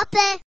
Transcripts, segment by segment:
Hape!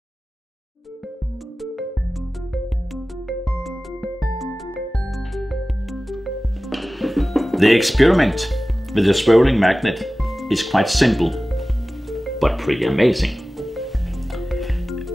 The experiment with the swirling magnet is quite simple, but pretty amazing.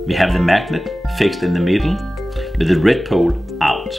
We have the magnet fixed in the middle with the red pole out.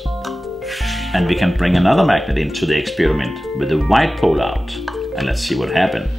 And we can bring another magnet into the experiment with the white pole out. And let's see what happens.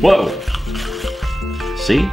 Whoa! See?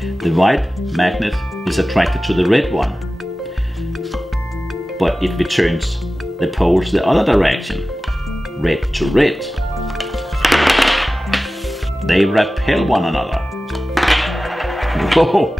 The white magnet is attracted to the red one. But it returns the poles the other direction, red to red. They repel one another. Whoa!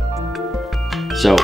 So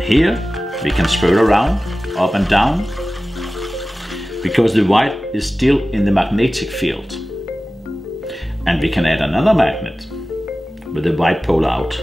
here we can swirl around, up and down, because the white is still in the magnetic field. And we can add another magnet with the white pole out.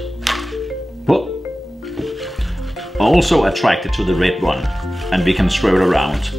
Also attracted to the red one, and we can swirl around.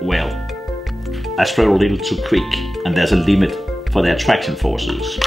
Well, I swirl a little too quick, and there's a limit for the attraction forces.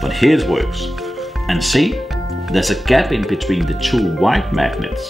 But here it works. And see, there's a gap in between the two white magnets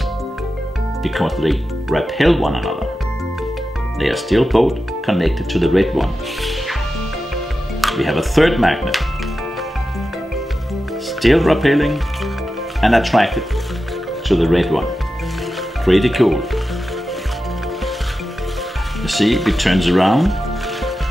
because they repel one another. They are still both connected to the red one. We have a third magnet, still repelling and attracted to the red one. Pretty cool. You see, it turns around.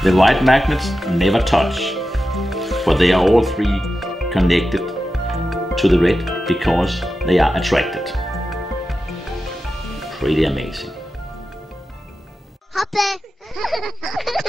The white magnets never touch, but they are all three connected to the red because they are attracted. Pretty amazing. Hape!